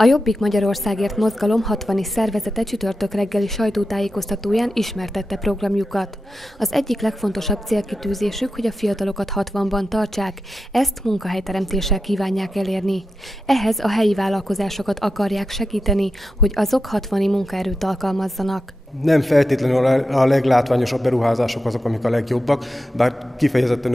A Jobbik Magyarországért mozgalom 60 szervezete csütörtök reggeli sajtótájékoztatóján ismertette programjukat. Az egyik legfontosabb célkitűzésük, hogy a fiatalokat 60-ban tartsák, ezt munkahelyteremtéssel kívánják elérni. Ehhez a helyi vállalkozásokat akarják segíteni, hogy azok 60 munkaerőt alkalmazzanak. Nem feltétlenül a leglátványosabb beruházások azok, amik a legjobbak, bár kifejezetten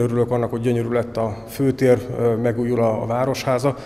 örülök annak, hogy gyönyörű lett a főtér, megújul a városháza,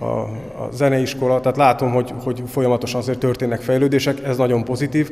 a, a zeneiskola, tehát látom, hogy, hogy folyamatosan azért történnek fejlődések, ez nagyon pozitív,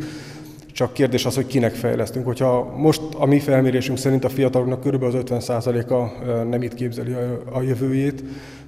csak kérdés az, hogy kinek fejlesztünk. Hogyha most a mi felmérésünk szerint a fiataloknak kb. az 50%-a nem itt képzeli a, a jövőjét,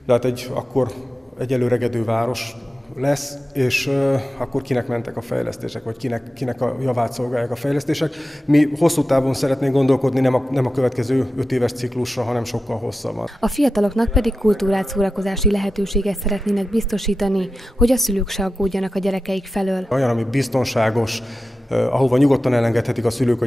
de hát egy, akkor egy előregedő város lesz, és uh, akkor kinek mentek a fejlesztések, vagy kinek, kinek a javát szolgálják a fejlesztések. Mi hosszú távon szeretnénk gondolkodni, nem a, nem a következő öt éves ciklusra, hanem sokkal hosszabban. A fiataloknak pedig kultúrát szórakozási lehetőséget szeretnének biztosítani, hogy a szülők se aggódjanak a gyerekeik felől. Olyan, ami biztonságos, ahova nyugodtan elengedhetik a szülők a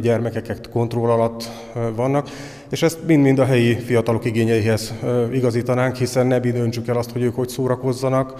gyermekeket kontroll alatt vannak, és ezt mind-mind a helyi fiatalok igényeihez igazítanánk, hiszen ne döntsük el azt, hogy ők hogy szórakozzanak.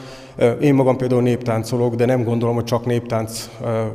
Én magam például néptáncolok, de nem gondolom, hogy csak néptánc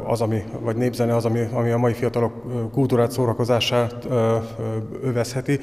az, ami, vagy népzene az, ami, ami a mai fiatalok kultúrát, szórakozását övezheti,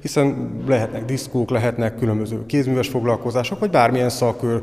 hiszen lehetnek diszkók, lehetnek különböző kézműves foglalkozások, vagy bármilyen szakör,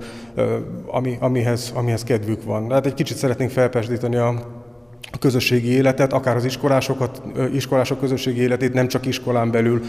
ami, amihez, amihez kedvük van. Tehát egy kicsit szeretnénk felpesdíteni a a közösségi életet, akár az iskolásokat, iskolások közösségi életét nem csak iskolán belül,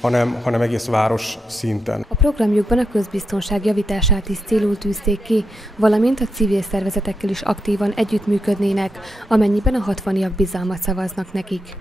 hanem, hanem egész város szinten. A programjukban a közbiztonság javítását is célul tűzték ki, valamint a civil szervezetekkel is aktívan együttműködnének, amennyiben a hatvaniak bizalmat szavaznak nekik.